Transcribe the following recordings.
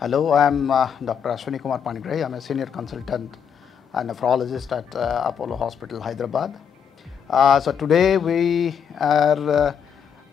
Hello, I am uh, Dr. Aswini Kumar Panigrahi. I am a senior consultant and nephrologist at uh, Apollo Hospital, Hyderabad. Uh, so today we are uh,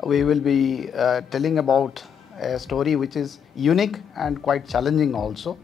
we will be uh, telling about a story which is unique and quite challenging also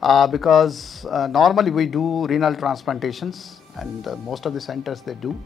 uh, because normally we do renal transplantations and most of the centers they do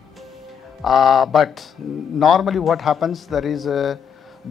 but normally what happens there is a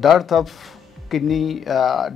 dearth of kidney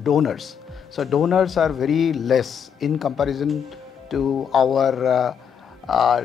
donors so donors are very less in comparison to our uh, uh,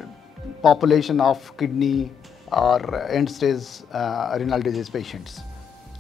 population of kidney or end stage uh, renal disease patients.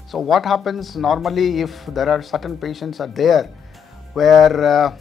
So what happens normally if there are certain patients are there where uh,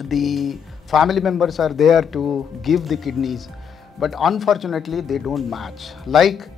the family members are there to give the kidneys but unfortunately they don't match. Like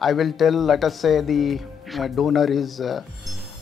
i will tell let us say the donor is uh,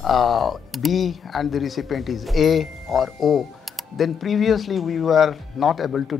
uh, b and the recipient is a or o then previously we were not able to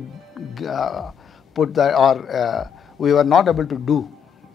uh, put that or uh, we were not able to do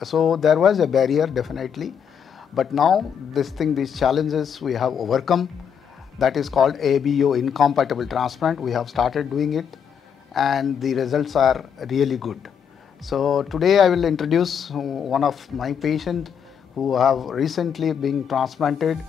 so there was a barrier definitely but now this thing these challenges we have overcome that is called ABO incompatible transplant. We have started doing it and the results are really good. So today I will introduce one of my patient who have recently been transplanted.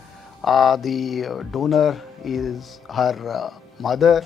Uh, the donor is her uh, mother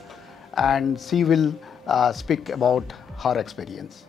and she will uh, speak about her experience.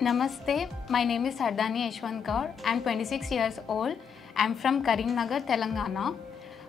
Namaste, my name is Sardarni Yashwant Kaur. I'm 26 years old. I'm from Karimnagar, Telangana.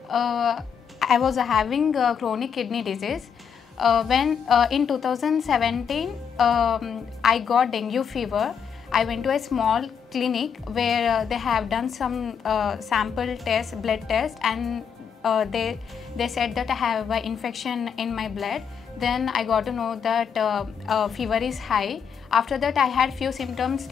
Uh, I was having uh, chronic kidney disease. Uh, when in 2017, um, I got dengue fever. I went to a small clinic where uh, they have done some uh, sample test, blood test, and uh, they they said that I have an infection in my blood. Then I got to know that uh, uh, fever is high. After that, I had few symptoms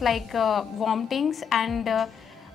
like uh, vomitings and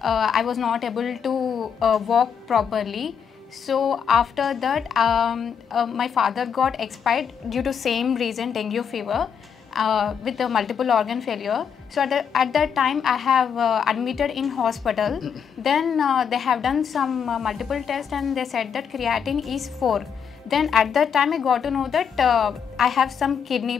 I was not able to walk properly. So after that, um, my father got expired due to same reason, dengue fever, uh, with the multiple organ failure. So at, the, at that time, I have uh, admitted in hospital. then uh, they have done some uh, multiple tests and they said that creatine is four. Then at that time, I got to know that uh, I have some kidney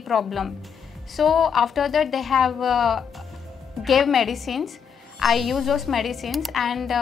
problem. So after that, they have uh, gave medicines. I use those medicines and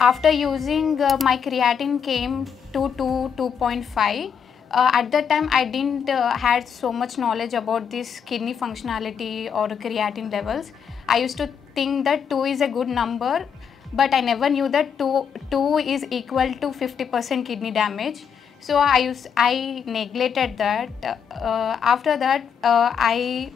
after using my creatine came to 2 2.5 uh, at that time i didn't uh, had so much knowledge about this kidney functionality or creatine levels. I used to think that 2 is a good number but i never knew that 2 2 is equal to 50% kidney damage. So i used i neglected that. Uh, after that uh, i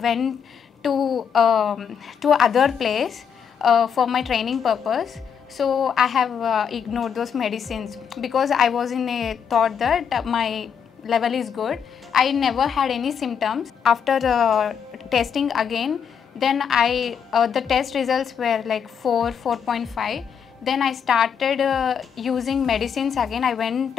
went to um, to other place uh, for my training purpose. So i have uh, ignored those medicines because i was in a thought that my level is good. I never had any symptoms. After uh, testing again then i uh, the test results were like 4 4.5 then i started uh, using medicines again. I went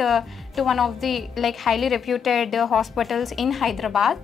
uh, to one of the like highly reputed uh, hospitals in hyderabad.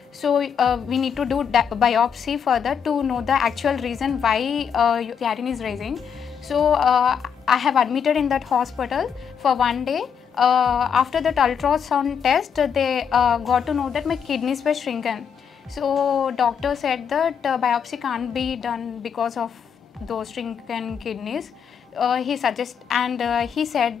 So uh, we need to do biopsy further to know the actual reason why uh, creatinine is raising. So I have admitted in that hospital for one day. Uh, after that ultrasound test, they uh, got to know that my kidneys were shrunken. So doctor said that uh, biopsy can't be done because of those shrunken kidneys. Uh, he suggest and uh, he said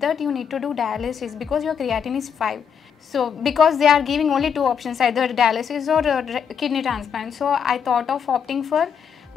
that you need to do dialysis because your creatinine is 5 so because they are giving only two options either dialysis or uh, kidney transplant so i thought of opting for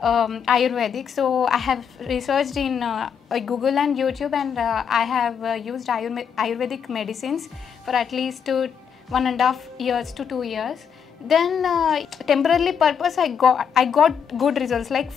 um, ayurvedic. So i have researched in uh, uh, google and youtube and uh, i have uh, used Ayurve- ayurvedic medicines for at least uh, one and a half years to two years. Then uh, temporarily purpose i got i got good results. Like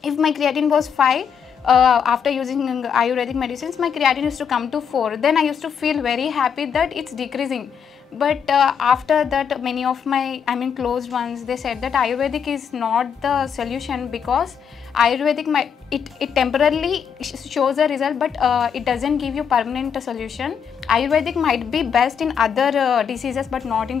if my creatine was 5 uh, after using ayurvedic medicines my creatine used to come to 4 then i used to feel very happy that it's decreasing but uh, after that many of my i mean closed ones they said that ayurvedic is not the solution because ayurvedic might it, it temporarily shows a result but uh, it doesn't give you permanent solution. Ayurvedic might be best in other uh, diseases but not in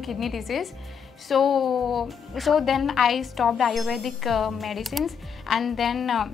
kidney disease. So so then i stopped ayurvedic uh, medicines. And then uh,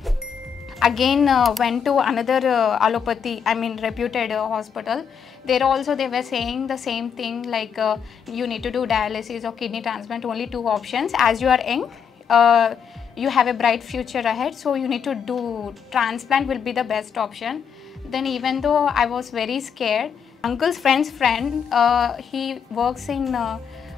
again uh, went to another uh, allopathy, I mean reputed uh, hospital. There also they were saying the same thing like uh, you need to do dialysis or kidney transplant, only two options. As you are young, uh, you have a bright future ahead, so you need to do transplant will be the best option. Then even though I was very scared, uncle's friend's friend, uh, he works in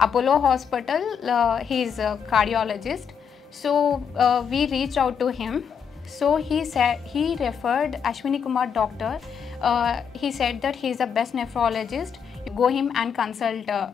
Apollo Hospital. Uh, he's a cardiologist. So we reached out to him. So he said he referred Aswini Kumar doctor. Uh, he said that he's the best nephrologist. Go him and consult. Uh,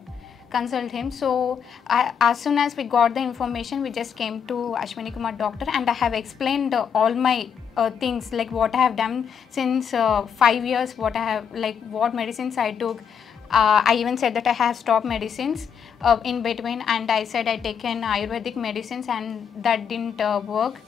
consult him. So I, as soon as we got the information, we just came to Aswini Kumar doctor, and I have explained uh, all my uh, things like what I have done since uh, five years, what I have like what medicines I took. Uh, I even said that I have stopped medicines uh, in between, and I said I taken Ayurvedic medicines, and that didn't uh, work.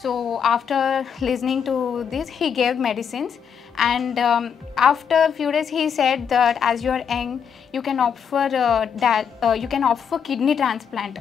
So after listening to this, he gave medicines, and um, after a few days, he said that as you are young, you can opt for uh, that uh, you can opt for kidney transplant.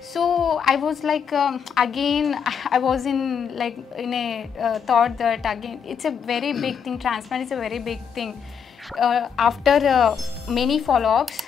So I was like um, again, I was in like in a uh, thought that again it's a very big thing. Transplant is a very big thing. Uh, after uh, many follow-ups,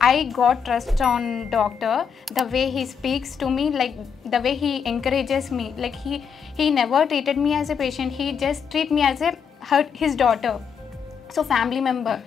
I got trust on doctor. The way he speaks to me, like the way he encourages me, like he he never treated me as a patient. He just treat me as a her, his daughter, so family member.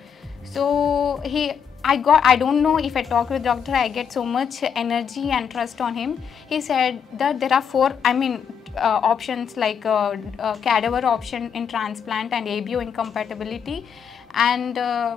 So he I got I don't know if I talk with doctor I get so much energy and trust on him. He said that there are four I mean uh, options like uh, uh, cadaver option in transplant and ABO incompatibility and uh,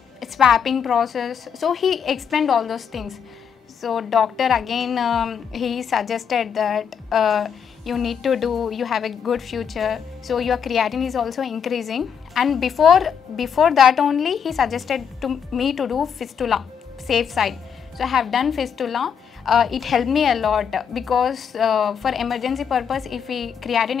swapping process. So he explained all those things. So doctor again um, he suggested that uh, you need to do you have a good future. So your creatinine is also increasing and before before that only he suggested to me to do fistula safe side. So I have done fistula. Uh, it helped me a lot because uh, for emergency purpose if we creatinine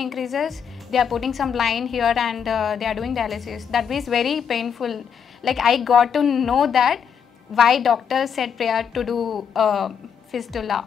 increases they are putting some line here and uh, they are doing dialysis. That was very painful. Like i got to know that why doctors said prayer to do uh, fistula.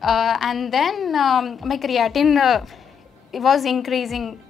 Uh, and then um, my creatinine uh, it was increasing.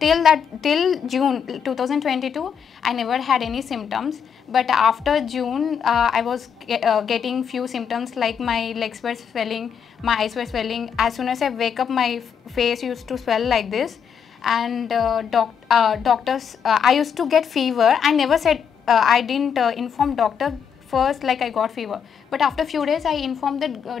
Till that till june 2022 i never had any symptoms. But after june uh, i was uh, getting few symptoms like my legs were swelling my eyes were swelling. As soon as i wake up my face used to swell like this and uh, doc- uh, doctors uh, i used to get fever. I never said uh, i didn't uh, inform doctor first like i got fever. But after few days i informed the uh,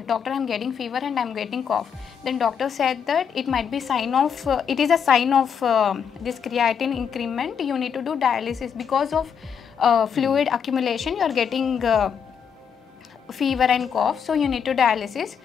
doctor i'm getting fever and i'm getting cough. Then doctor said that it might be sign of it is a sign of this creatinine increment. You need to do dialysis. Because of fluid accumulation you are getting fever and cough. So you need to dialysis.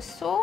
So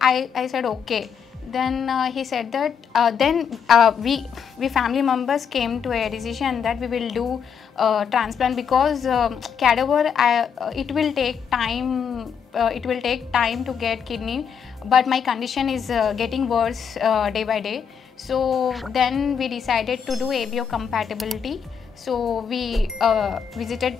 I, I said okay then uh, he said that uh, then uh, we we family members came to a decision that we will do uh, transplant because um, cadaver uh, it will take time uh, it will take time to get kidney but my condition is uh, getting worse uh, day by day. So then we decided to do abo compatibility so we uh, visited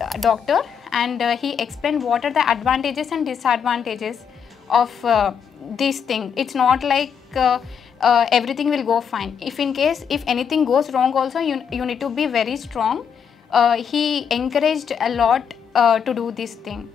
a doctor and uh, he explained what are the advantages and disadvantages of uh, this thing. It's not like uh, uh, everything will go fine. If in case if anything goes wrong also you, you need to be very strong. Uh, he encouraged a lot uh, to do this thing.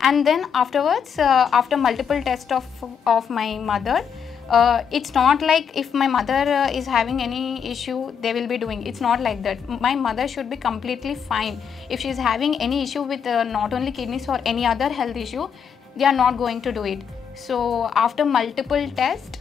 And then afterwards uh, after multiple tests of of my mother uh, it's not like if my mother uh, is having any issue they will be doing. It's not like that. My mother should be completely fine. If she is having any issue with uh, not only kidneys or any other health issue they are not going to do it. So after multiple tests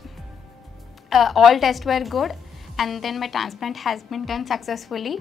uh, all tests were good and then my transplant has been done successfully.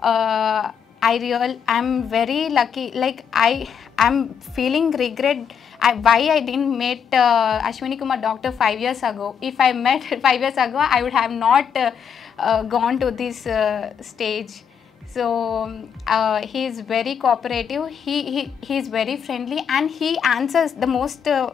Uh, i real i'm very lucky like i i'm feeling regret. I, why i didn't meet uh, aswini kumar doctor 5 years ago. If i met 5 years ago i would have not uh, uh, gone to this uh, stage so um, uh, he is very cooperative he, he he is very friendly and he answers the most uh,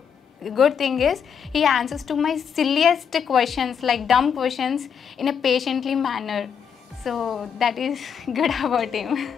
good thing is he answers to my silliest questions like dumb questions in a patiently manner. So that is good about him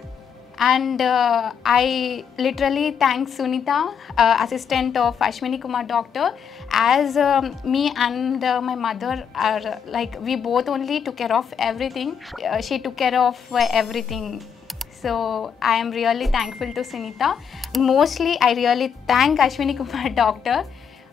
and uh, I literally thank Sunita, uh, assistant of Aswini Kumar doctor, as um, me and uh, my mother are like we both only took care of everything. Uh, she took care of everything. So I am really thankful to Sunita. Mostly, I really thank Aswini Kumar doctor.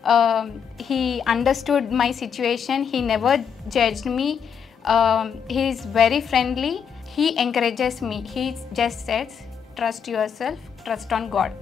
Um, he understood my situation. He never judged me. Um, he is very friendly he encourages me. He just says trust yourself trust on god.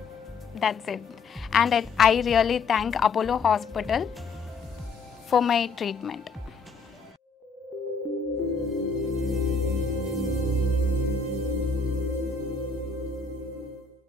That's it. And I, really thank apollo hospital for my treatment